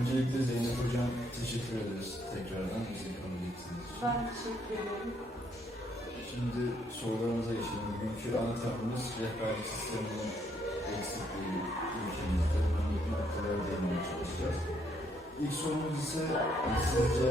Öncelikle Zeynep Hocam teşekkür ederiz tekrardan bizi kabul ettiğiniz için. Ben teşekkür ederim. Şimdi sorularımıza geçelim. Bugünkü ana temamız rehberlik sisteminin eksikliği ülkemizde. Bu noktalara değinmeye çalışacağız. İlk sorumuz ise sizce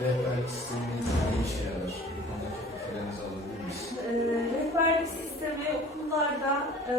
rehberlik sisteminin ne işe yarar? Bu konudaki fikirlerinizi alabilir miyiz? Ee, rehberlik sistemi okullarda e,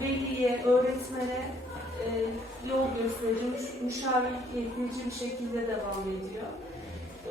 veliye, öğretmene e, yol gösterici, müş- müşavirlik eğitici bir şekilde devam ediyor.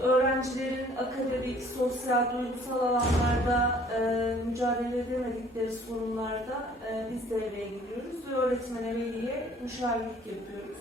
Öğrencilerin akademik, sosyal, duygusal alanlarda e, mücadele edemedikleri sorunlarda e, biz devreye giriyoruz ve öğretmene, veliye müşavirlik yapıyoruz.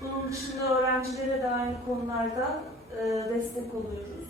Bunun dışında öğrencilere de aynı konularda e, destek oluyoruz.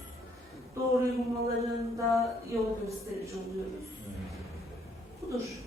Doğru uygulamalarında yol gösterici oluyoruz. Budur.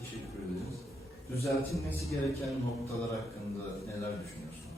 Teşekkür ederiz. Düzeltilmesi gereken noktalar hakkında neler düşünüyorsunuz?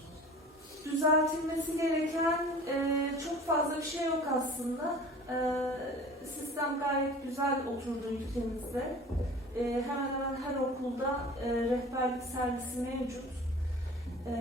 Düzeltilmesi gereken e, çok fazla bir şey yok aslında. E, sistem gayet güzel oturdu ülkemizde. E, hemen hemen her okulda e, rehberlik servisi mevcut. E,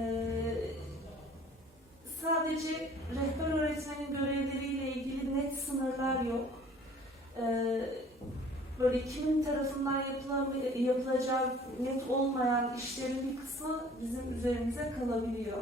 sadece rehber öğretmenin görevleriyle ilgili net sınırlar yok. E, böyle kimin tarafından yapılam- yapılacağı net olmayan işlerin bir kısmı bizim üzerimize kalabiliyor.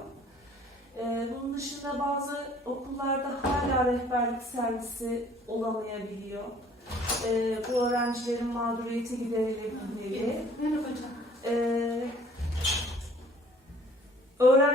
Ee, bunun dışında bazı okullarda hala rehberlik servisi olamayabiliyor. Ee, bu öğrencilerin mağduriyeti giderilebilir. Ee,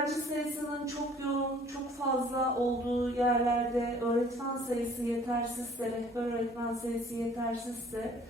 öğrenci sayısının çok yoğun, çok fazla olduğu yerlerde öğretmen sayısı yetersizse, rehber öğretmen sayısı yetersizse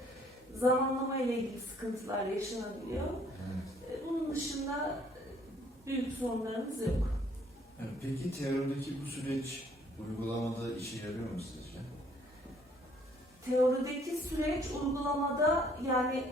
zamanlama ile ilgili sıkıntılar yaşanabiliyor. Evet. Ee, Bunun dışında büyük sorunlarımız yok. Peki teorideki bu süreç uygulamada işe yarıyor mu sizce? Teorideki süreç uygulamada yani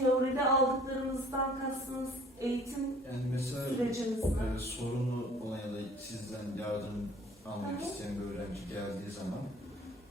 teoride aldıklarımızdan kastınız eğitim Yani mesela sürecimiz mi? e, sorunu olan ya da sizden yardım almak Hı hı. isteyen bir öğrenci geldiği zaman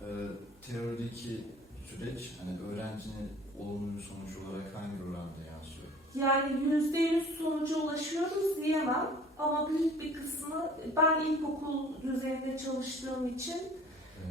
e, teorideki süreç hani öğrencinin olumlu sonuç olarak hangi oranda yansıyor? Yani yüzde yüz sonuca ulaşıyoruz diyemem ama büyük bir kısmı ben ilkokul düzeyinde çalıştığım için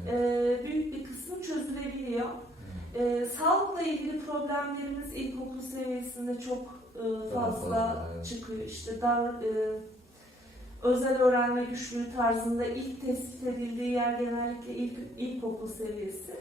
Evet. e, büyük bir kısmı çözülebiliyor. E, sağlıkla ilgili problemlerimiz ilkokul seviyesinde çok e, Daha fazla, fazla, evet. çıkıyor. İşte dar, e, özel öğrenme güçlüğü tarzında ilk tespit edildiği yer genellikle ilk ilkokul seviyesi.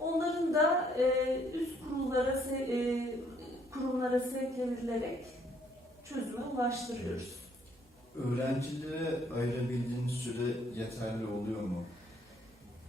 Onların da e, üst kurullara, se- e, kurumlara sevk edilerek çözüme ulaştırıyoruz. Öğrencilere ayırabildiğiniz süre yeterli oluyor mu?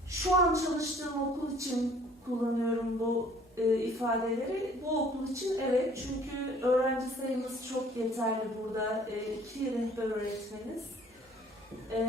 Şu an çalıştığım okul için kullanıyorum bu e, ifadeleri. Bu okul için evet çünkü öğrenci sayımız çok yeterli burada. E, iki rehber öğretmeniz. E,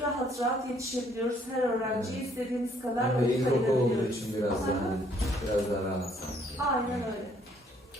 rahat rahat yetişebiliyoruz. Her öğrenciyi Evet. istediğimiz kadar vakit ilkokul olduğu için biraz daha Aynen. hani biraz daha rahat sanki. Aynen öyle.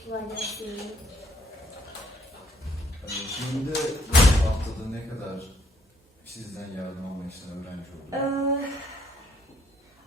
Kolay gelsin. E, Şimdi bu haftada ne kadar sizden yardım almak isteyen öğrenci oluyor? Ee,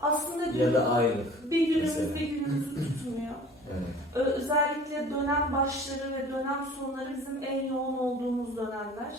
aslında Ya da aylık. bir günümüz mesela. bir günümüzü tutmuyor. Evet. Özellikle dönem başları ve dönem sonları bizim en yoğun olduğumuz dönemler.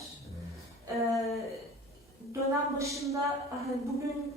evet. Ee, dönem başında hani bugün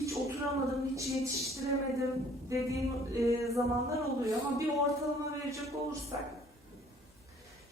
hiç oturamadım, hiç yetiştiremedim dediğim e, zamanlar oluyor. Ama bir ortalama verecek olursak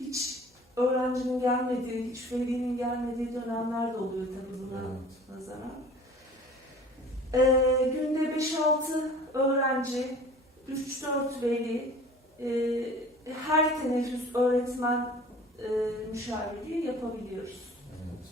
hiç öğrencinin gelmediği, hiç velinin gelmediği dönemler de oluyor tabii buna Evet. nazaran. Ee, günde 5-6 öğrenci, 3-4 veli, e, her teneffüs öğretmen e, müşavirliği yapabiliyoruz. Evet.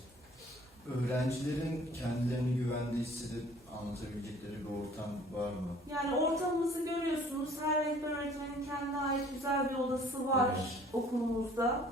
Öğrencilerin kendilerini güvende hissedip anlatabilecekleri bir ortam var mı? Yani ortamımızı görüyorsunuz. Her rehber öğretmenin kendine ait güzel bir odası var Evet. okulumuzda.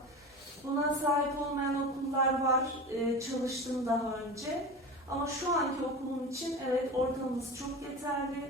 Buna sahip olmayan okullar var. Ee, çalıştım daha önce. Ama şu anki okulum için evet ortamımız çok yeterli.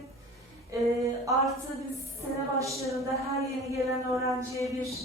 Ee, artı biz sene başlarında her yeni gelen öğrenciye bir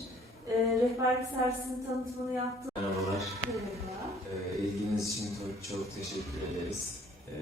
e, rehberlik servisinin tanıtımını yaptık. Merhabalar. Merhaba. Ee, ilginiz için çok, çok teşekkür ederiz. Ee,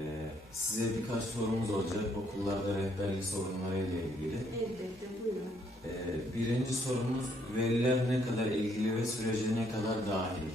size birkaç sorumuz olacak okullarda rehberlik sorunları ile ilgili. Elbette buyurun. Ee, birinci sorumuz veliler ne kadar ilgili ve sürece ne kadar dahil?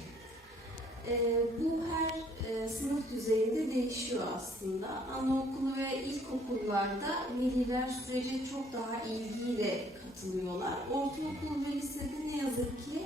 Ee, bu her e, sınıf düzeyinde değişiyor aslında. Anaokulu ve ilkokullarda veliler sürece çok daha ilgiyle katılıyorlar. Ortaokul ve lisede ne yazık ki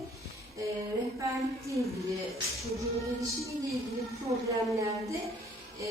e, rehberlikle ilgili, çocuğun gelişimiyle ilgili problemlerde e,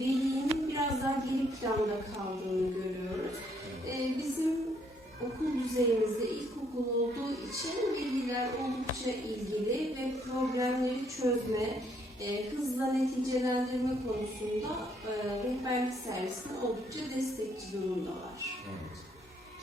velinin biraz daha geri planda kaldığını görüyoruz. E, bizim okul düzeyimizde ilkokul olduğu için veliler oldukça ilgili problemleri çözme, e, hızla neticelendirme konusunda e, rehberlik servisine oldukça destekçi durumdalar. Evet.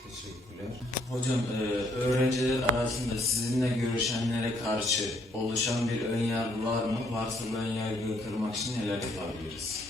Teşekkürler. Hocam e, öğrenciler arasında sizinle görüşenlere karşı oluşan bir ön yargı var mı? Varsa bu ön yargıyı kırmak için neler yapabiliriz?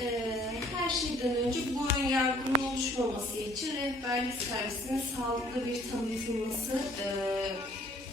E, her şeyden önce bu ön yargının oluşmaması için rehberlik servisinin sağlıklı bir tanıtılması e,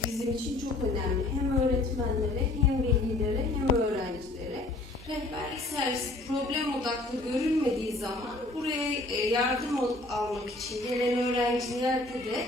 bizim için çok önemli. Hem öğretmenlere, hem velilere, hem öğrencilere. Rehberlik servisi problem odaklı görülmediği zaman buraya e, yardım al- almak için gelen öğrencilerde de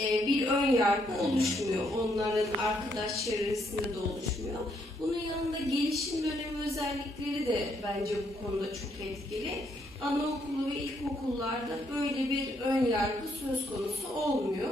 e, bir ön yargı oluşmuyor. Onların arkadaş çevresinde de oluşmuyor. Bunun yanında gelişim dönemi özellikleri de bence bu konuda çok etkili. Anaokulu ve ilkokullarda böyle bir ön yargı söz konusu olmuyor.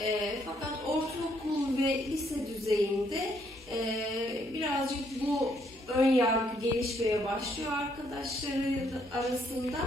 E, fakat ortaokul ve lise düzeyinde e, birazcık bu ön yargı gelişmeye başlıyor arkadaşları arasında.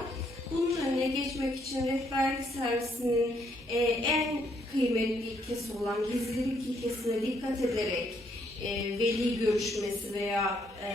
Bunun önüne geçmek için rehberlik servisinin e, en kıymetli ilkesi olan gizlilik ilkesine dikkat ederek e, veli görüşmesi veya e,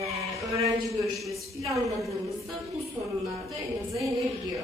öğrenci görüşmesi planladığımızda bu sorunlar da en aza inebiliyor.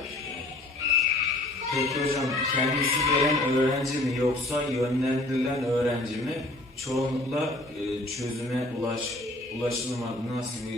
Peki hocam kendisi gelen öğrenci mi yoksa yönlendirilen öğrenci mi? Çoğunlukla e, çözüme ulaş, ulaşılmadığında nasıl bir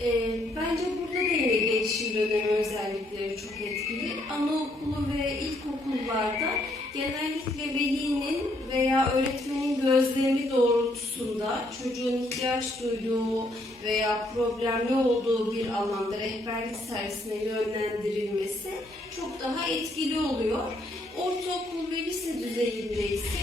Ee, bence burada da yine gelişim dönemi özellikleri çok etkili. Anaokulu ve ilkokullarda genellikle velinin veya öğretmenin gözlemi doğrultusunda çocuğun ihtiyaç duyduğu veya problemli olduğu bir alanda rehberlik servisine yönlendirilmesi çok daha etkili oluyor. Ortaokul ve lise düzeyinde ise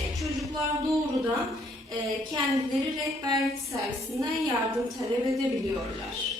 çocuklar doğrudan e, kendileri rehberlik servisinden yardım talep edebiliyorlar.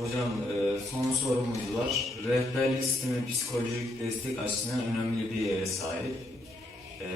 Hocam e, son sorumuz var. Rehberlik sistemi psikolojik destek açısından önemli bir yere sahip. E,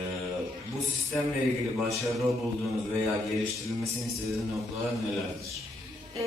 bu sistemle ilgili başarılı bulduğunuz veya geliştirilmesini istediğiniz noktalar nelerdir? E,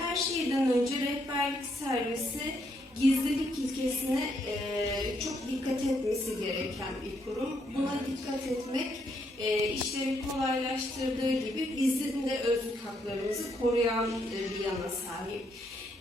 her şeyden önce rehberlik servisi gizlilik ilkesine e, çok dikkat etmesi gereken bir kurum. Buna dikkat etmek e, işleri kolaylaştırdığı gibi bizim de özlük haklarımızı koruyan bir yana sahip.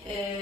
E,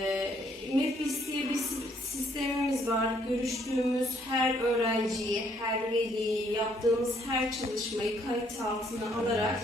MEPIS diye bir si- sistemimiz var. Görüştüğümüz her öğrenciyi, her veliyi, yaptığımız her çalışmayı kayıt altına alarak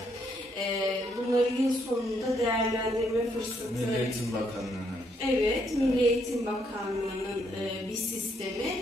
e, bunları yıl sonunda değerlendirme fırsatı Milli Eğitim Bakanlığı'nın Evet, Milli Eğitim Bakanlığı'nın e, bir sistemi.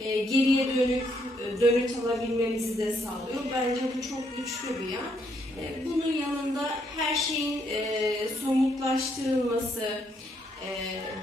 E, geriye dönük e, dönüt alabilmemizi de sağlıyor. Bence bu çok güçlü bir yan. E, bunun yanında her şeyin e, somutlaştırılması, e,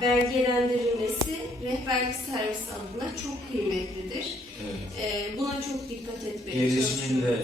belgelendirilmesi rehberlik servis adına çok kıymetlidir. evet. E, buna çok dikkat etmeye gelişimini de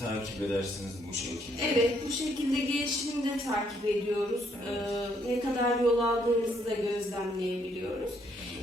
takip edersiniz bu şekilde. Evet, bu şekilde gelişimini de takip ediyoruz. Ee, ne kadar yol aldığımızı da gözlemleyebiliyoruz.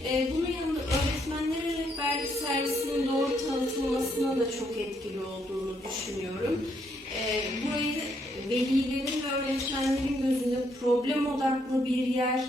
Ee, bunun yanında öğretmenlere rehberlik servisinin doğru tanıtılmasına da çok etkili olduğunu düşünüyorum. Ee, burayı velilerin ve öğretmenlerin gözünde problem odaklı bir yer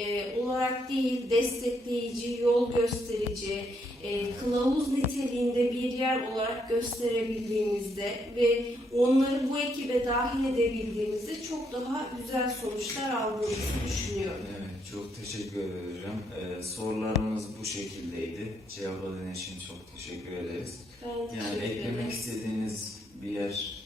e, olarak değil, destekleyici, yol gösterici, e, kılavuz niteliğinde bir yer olarak gösterebildiğimizde ve onları bu ekibe dahil edebildiğimizde çok daha güzel sonuçlar aldığımızı düşünüyorum. Evet, çok teşekkür ederim. Ee, sorularımız bu şekildeydi. Cevapladığınız için çok teşekkür ederiz. Ben Yani eklemek istediğiniz bir yer,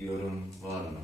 yorum var mı?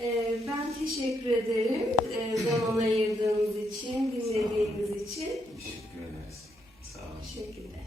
Ee, ben teşekkür ederim ee, zaman ayırdığınız için, dinlediğiniz için. Teşekkür ederiz. Sağ olun. Teşekkürler.